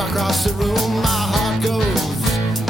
across the room. My heart goes,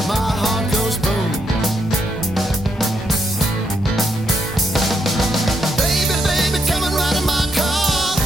my heart goes boom. Baby, baby, in my car.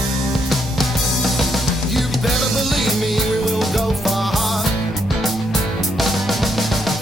You better believe me, we will go far.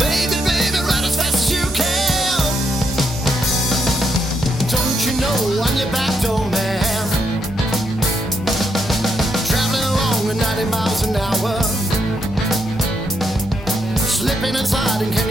Baby, baby, ride as fast as you can. Don't you know I'm your man? Traveling along at 90 miles an hour. Slipping and sliding,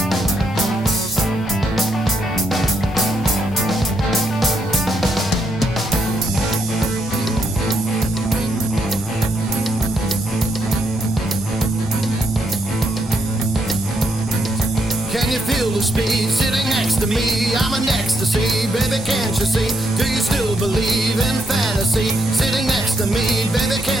Can you feel the speed sitting next to me? I'm an ecstasy, baby, can't you see? Do you still believe in fantasy? Sitting next to me, baby, can't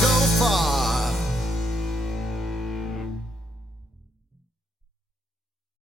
go far.